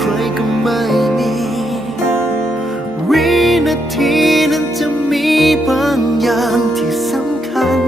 ใครก็ไม่มี วินาทีนั้นจะมีบางอย่างที่สำคัญ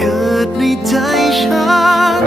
เกิดในใจฉัน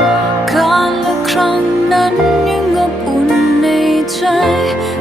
การละครั้งนั้นยังอบอุ่นในใจ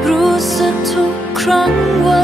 รู้สึกทุกครั้งว่า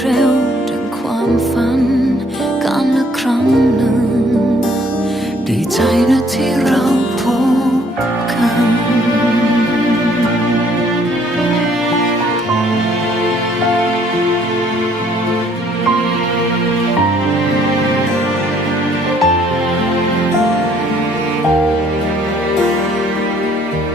เร็วดังความฝันการละครั้งหนึ่งดีใจนะที่เรา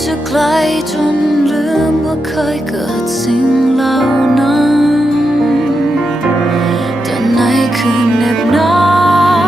จะไกลจนลืมว่าเคยเกิดสิ่งเหล่านั้นแต่ในคืนเหน็บหนา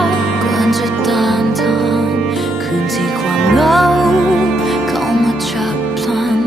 วก่อนจะตานทานคืนที่ความเหงาเข้ามาจับพลัน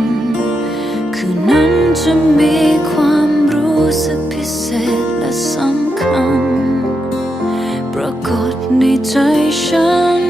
คืนนั้นจะมีความรู้สึกพิเศษและสำคัญ ปรากฏในใจฉัน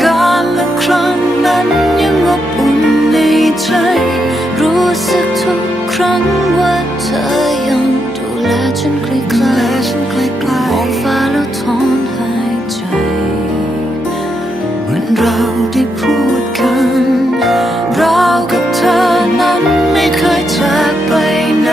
การละครั้งนั้น ในใจ รู้สึกทุกครั้งว่าเธอยังดูแลฉันใกล้ำและฉันใกๆล้มองฟ้าแล้วถอนหายใจเหมือนเราได้พูดกัน เรากับเธอนั้นไม่เคยจากไปไหน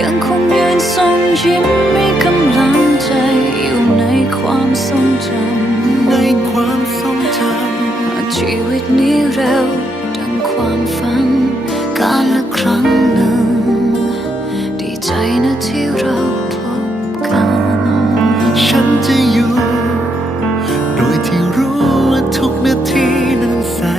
ยังคงยืนทรงยิ้มมีกำลังใจอยู่ในความทรงจๆในความทรงจำหากชีวิตนี้เร็วดัง ความฝัน การละครั้งหนึ่ง ดีใจนะที่เราพบกัน ฉันจะอยู่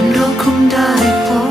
ความรู้คงได้พบ